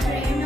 Thank you.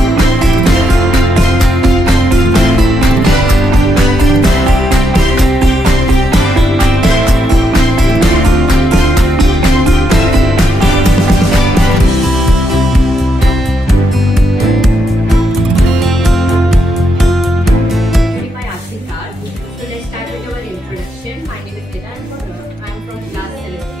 So let's start with our introduction. My name is Ida and I'm from class 7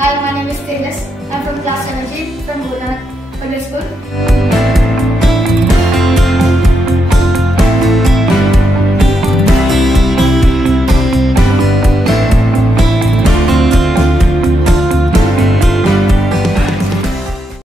Hi, my name is Tejas. I'm from class 7G from Guru Nanak Public School.